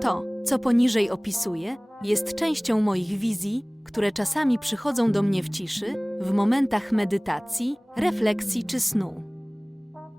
To, co poniżej opisuję, jest częścią moich wizji, które czasami przychodzą do mnie w ciszy, w momentach medytacji, refleksji czy snu.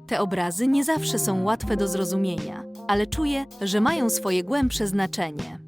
Te obrazy nie zawsze są łatwe do zrozumienia, ale czuję, że mają swoje głębsze znaczenie.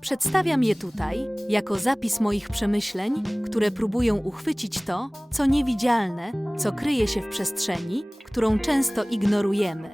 Przedstawiam je tutaj jako zapis moich przemyśleń, które próbują uchwycić to, co niewidzialne, co kryje się w przestrzeni, którą często ignorujemy.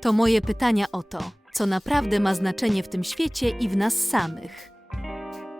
To moje pytania o to, co naprawdę ma znaczenie w tym świecie i w nas samych.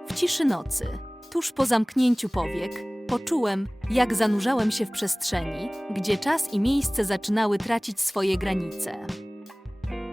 W ciszy nocy, tuż po zamknięciu powiek, poczułem, jak zanurzałem się w przestrzeni, gdzie czas i miejsce zaczynały tracić swoje granice.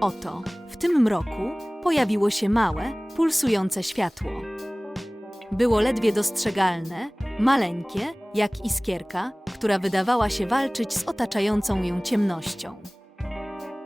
Oto, w tym mroku, pojawiło się małe, pulsujące światło. Było ledwie dostrzegalne, maleńkie, jak iskierka, która wydawała się walczyć z otaczającą ją ciemnością.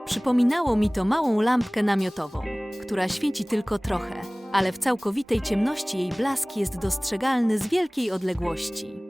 Przypominało mi to małą lampkę namiotową, która świeci tylko trochę, ale w całkowitej ciemności jej blask jest dostrzegalny z wielkiej odległości.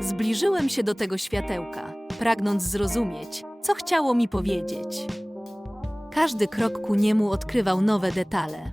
Zbliżyłem się do tego światełka, pragnąc zrozumieć, co chciało mi powiedzieć. Każdy krok ku niemu odkrywał nowe detale.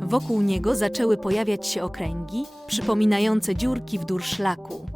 Wokół niego zaczęły pojawiać się okręgi, przypominające dziurki w dur szlaku.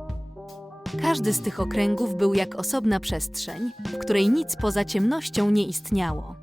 Każdy z tych okręgów był jak osobna przestrzeń, w której nic poza ciemnością nie istniało.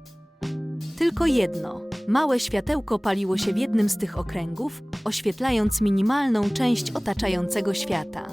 Tylko jedno, małe światełko paliło się w jednym z tych okręgów, oświetlając minimalną część otaczającego świata.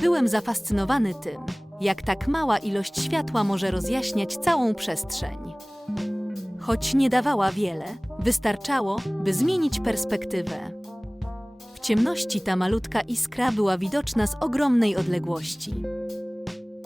Byłem zafascynowany tym, jak tak mała ilość światła może rozjaśniać całą przestrzeń. Choć nie dawała wiele, wystarczało, by zmienić perspektywę. W ciemności ta malutka iskra była widoczna z ogromnej odległości.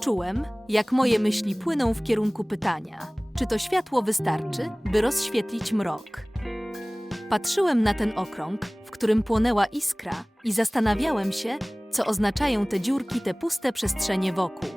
Czułem, jak moje myśli płyną w kierunku pytania: czy to światło wystarczy, by rozświetlić mrok? Patrzyłem na ten okrąg, w którym płonęła iskra, i zastanawiałem się, co oznaczają te dziurki, te puste przestrzenie wokół.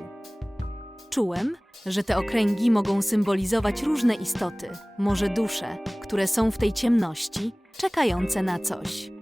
Czułem, że te okręgi mogą symbolizować różne istoty, może dusze, które są w tej ciemności, czekające na coś.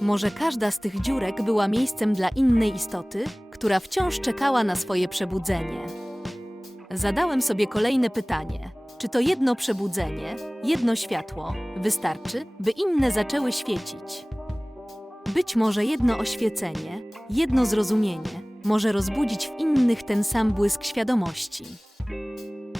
Może każda z tych dziurek była miejscem dla innej istoty, która wciąż czekała na swoje przebudzenie. Zadałem sobie kolejne pytanie: czy to jedno przebudzenie, jedno światło wystarczy, by inne zaczęły świecić? Być może jedno oświecenie, jedno zrozumienie może rozbudzić w innych ten sam błysk świadomości.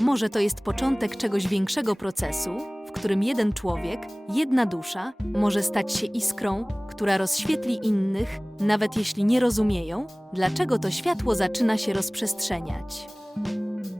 Może to jest początek czegoś większego procesu, którym jeden człowiek, jedna dusza może stać się iskrą, która rozświetli innych, nawet jeśli nie rozumieją, dlaczego to światło zaczyna się rozprzestrzeniać.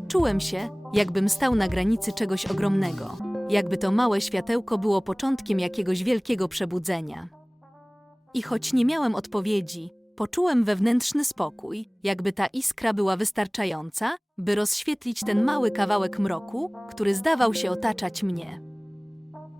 Czułem się, jakbym stał na granicy czegoś ogromnego, jakby to małe światełko było początkiem jakiegoś wielkiego przebudzenia. I choć nie miałem odpowiedzi, poczułem wewnętrzny spokój, jakby ta iskra była wystarczająca, by rozświetlić ten mały kawałek mroku, który zdawał się otaczać mnie.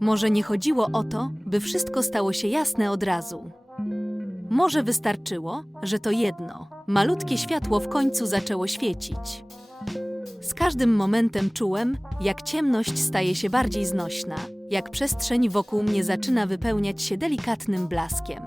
Może nie chodziło o to, by wszystko stało się jasne od razu. Może wystarczyło, że to jedno, malutkie światło w końcu zaczęło świecić. Z każdym momentem czułem, jak ciemność staje się bardziej znośna, jak przestrzeń wokół mnie zaczyna wypełniać się delikatnym blaskiem.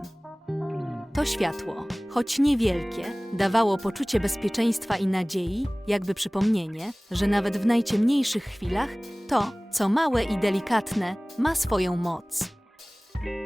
To światło, choć niewielkie, dawało poczucie bezpieczeństwa i nadziei, jakby przypomnienie, że nawet w najciemniejszych chwilach to, co małe i delikatne, ma swoją moc.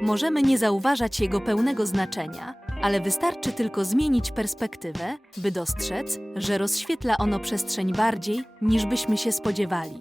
Możemy nie zauważać jego pełnego znaczenia, ale wystarczy tylko zmienić perspektywę, by dostrzec, że rozświetla ono przestrzeń bardziej, niż byśmy się spodziewali.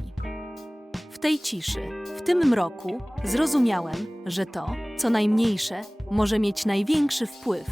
W tej ciszy, w tym mroku, zrozumiałem, że to, co najmniejsze, może mieć największy wpływ.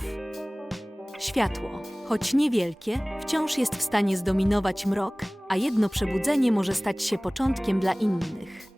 Światło, choć niewielkie, wciąż jest w stanie zdominować mrok, a jedno przebudzenie może stać się początkiem dla innych.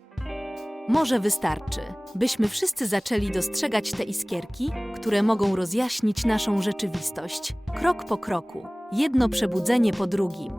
Może wystarczy, byśmy wszyscy zaczęli dostrzegać te iskierki, które mogą rozjaśnić naszą rzeczywistość, krok po kroku, jedno przebudzenie po drugim.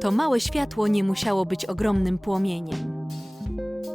To małe światło nie musiało być ogromnym płomieniem.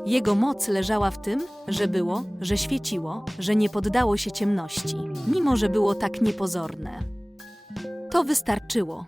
Jego moc leżała w tym, że było, że świeciło, że nie poddało się ciemności, mimo że było tak niepozorne. To wystarczyło,